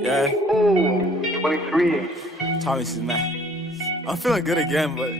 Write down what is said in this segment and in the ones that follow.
Yeah. Ooh, 23. Tommy says, man, I'm feeling good again, but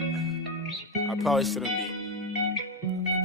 I probably shouldn't be.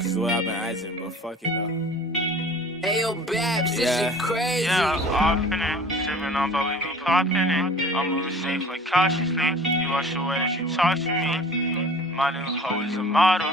Cause the way I've been acting, but fuck it though. Ayo, Babs, this Yeah. shit crazy. Yeah, off in it, sipping on, but we be popping it. I'm moving safe, like cautiously. You watch the way that you talk to me. My new hoe is a model.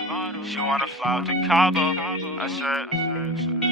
She wanna fly out to Cabo. I said, I said,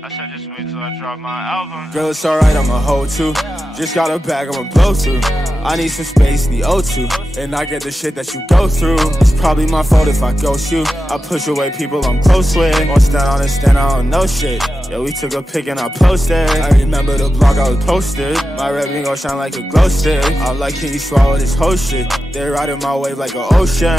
just wait till I drop my album. Girl, it's alright, I'm a hoe too. Just got a bag, I'ma blow through. I need some space, need O2. And I get the shit that you go through. It's probably my fault if I ghost you. I push away people I'm close with. On stand on and stand, I don't know shit. Yeah, we took a pic and I posted. I remember the blog I was posted. My ring gon' shine like a glow stick. I'm like, can you swallow this whole shit? They riding my wave like an ocean.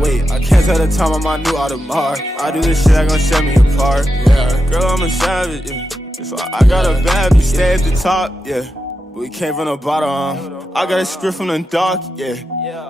Wait, I can't tell the time on my new Audemars. I do this shit that gon' set me apart. Yeah, girl, I'm a savage. Yeah. So I got a bitch, stay at the top, yeah. But we came from the bottom. I got a script from the dark, yeah.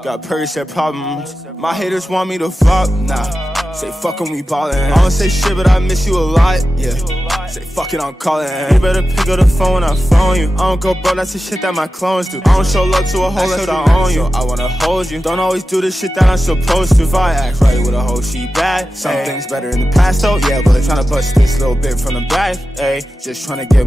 Got Percocet problems. My haters want me to flop, nah. Say fuck we ballin'. I don't say shit, but I miss you a lot, yeah. Say fuck it, I'm calling. You better pick up the phone when I phone you. I don't go bro, that's the shit that my clones do. I don't show love to a hoe unless I own you. I wanna hold you. Don't always do the shit that I'm supposed to. If I act right with a hoe, she bad. Some things better in the past though, yeah. But they tryna bust this little bit from the back, ayy. Just tryna get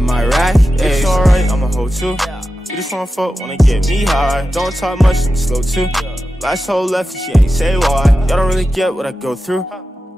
my rack, ayy. It's alright, I'm a hoe too. You just wanna fuck, wanna get me high. Don't talk much, I'm slow too. Last hoe left, she ain't say why. Y'all don't really get what I go through.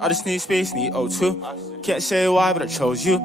I just need space, need O2. Can't say why, but I chose you.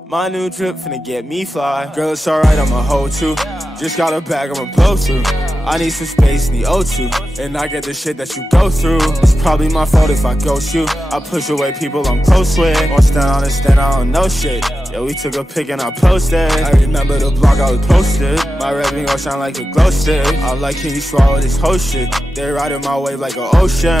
My new drip finna get me fly. Girl, it's alright, I'm a hoe too. Just got a bag, I'ma blow through. I need some space, need O2. And I get the shit that you go through. It's probably my fault if I ghost you. I push away people I'm close with. On stand on and stand, I don't know shit. Yeah, we took a pic and I posted. I remember the blog I was posted. My ring gon' shine like a glow stick. I'm like, can you swallow this whole shit? They riding my wave like an ocean.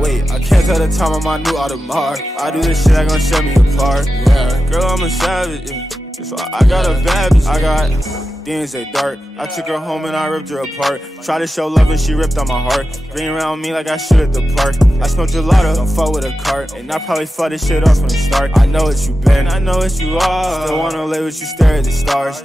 Wait, I can't tell the time on my new Audemars. I do this shit that gon' set me apart. Yeah, girl, I'm a savage. Yeah. So I got a bad bitch. I got DNZ dart. I took her home and I ripped her apart. Try to show love and she ripped on my heart. Green around me like I should at the park. I smoke gelato, don't fuck with a cart. And I probably fuck this shit up from the start. I know what you been, I know what you are. Still wanna lay with you, stare at the stars.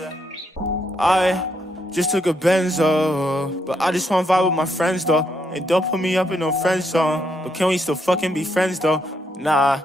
I just took a benzo, but I just wanna vibe with my friends though. And don't put me up in no friend zone. But can we still fucking be friends though? Nah.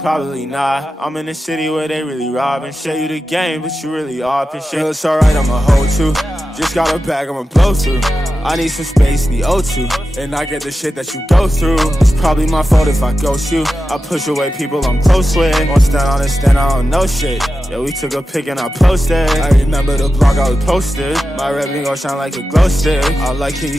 Probably not. I'm in a city where they really rob and show you the game, but you really off and shit. It's alright, I'm a hoe too. Just got a bag, I'ma blow through. I need some space, need O2. And I get the shit that you go through. It's probably my fault if I ghost you. I push away people I'm close with. On stand on and stand, I don't know shit. Yeah, we took a pic and I posted. I remember the blog I was posted. My red ring gon' shine like a glow stick. I'm like, can you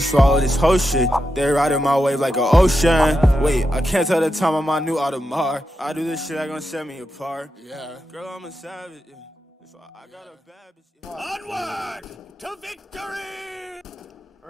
swallow this whole shit? They riding my wave like an ocean. Wait, I can't tell the time on my new Audemars. I do this shit that gon' set me apart. Yeah, girl, I'm a savage. Yeah. So I got a bad bitch. Onward to victory!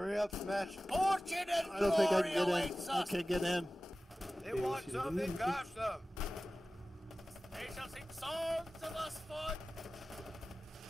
Hurry up, Smash. Fortune and I don't think I can get in. awaits I can't get in. They want something, gosh them. They shall sing songs of us for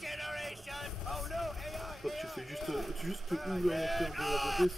generations. Oh no, AI! Tu fais juste, tu juste où on peut regarder ça.